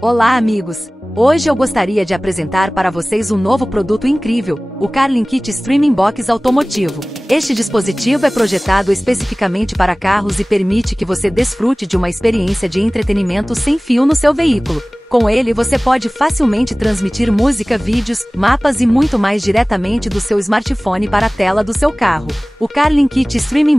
Olá, amigos! Hoje eu gostaria de apresentar para vocês um novo produto incrível, o Carlin Kit Streaming Box Automotivo. Este dispositivo é projetado especificamente para carros e permite que você desfrute de uma experiência de entretenimento sem fio no seu veículo. Com ele você pode facilmente transmitir música, vídeos, mapas e muito mais diretamente do seu smartphone para a tela do seu carro. O Carlin Kit Streaming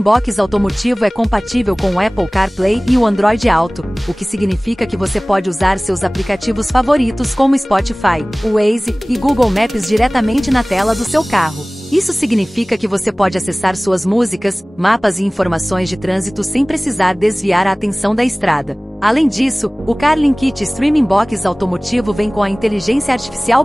Box automotivo é compatível com o Apple CarPlay e o Android Auto, o que significa que você pode usar seus aplicativos favoritos como Spotify, Waze e Google Maps diretamente na tela do seu carro. Isso significa que você pode acessar suas músicas, mapas e informações de trânsito sem precisar desviar a atenção da estrada. Além disso, o Carlin Kit Streaming Box automotivo vem com a inteligência artificial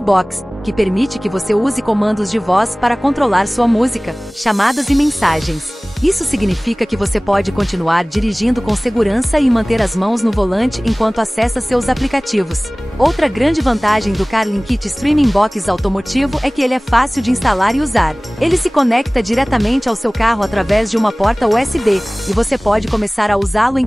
Box, que permite que você use comandos de voz para controlar sua música, chamadas e mensagens. Isso significa que você pode continuar dirigindo com segurança e manter as mãos no volante enquanto acessa seus aplicativos. Outra grande vantagem do Carlin Kit Streaming Box automotivo é que ele é fácil de instalar e usar. Ele se conecta diretamente ao seu carro através de uma porta USB, e você pode começar a usá-lo em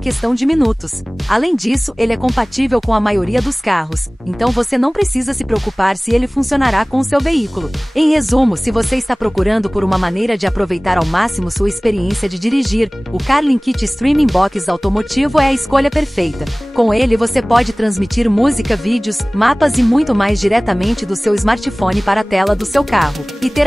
questão de minutos. Além disso, ele é compatível com a maioria dos carros, então você não precisa se preocupar se ele funcionará com o seu veículo. Em resumo, se você está procurando por uma maneira de aproveitar ao máximo sua experiência experiência de dirigir, o Carlin Kit Streaming Box automotivo é a escolha perfeita. Com ele você pode transmitir música, vídeos, mapas e muito mais diretamente do seu smartphone para a tela do seu carro, e ter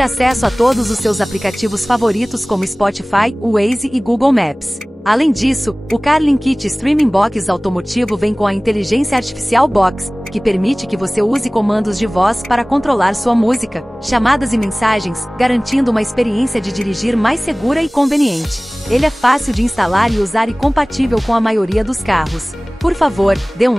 acesso a todos os seus aplicativos favoritos como Spotify, Waze e Google Maps. Além disso, o Carlin Kit Streaming Box automotivo vem com a inteligência artificial Box, que permite que você use comandos de voz para controlar sua música, chamadas e mensagens, garantindo uma experiência de dirigir mais segura e conveniente. Ele é fácil de instalar e usar e compatível com a maioria dos carros. Por favor, dê um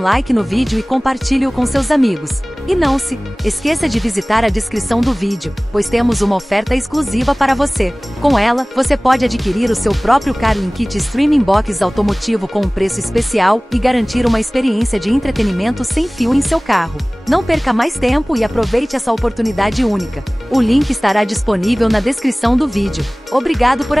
like no vídeo e compartilhe-o com seus amigos. E não se esqueça de visitar a descrição do vídeo, pois temos uma oferta exclusiva para você. Com ela, você pode adquirir o seu próprio Carlin Kit Streaming Box automotivo com um preço especial e garantir uma experiência de entretenimento sem fio em seu carro. Não perca mais tempo e aproveite essa oportunidade única. O link estará disponível na descrição do vídeo. Obrigado por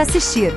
assistir.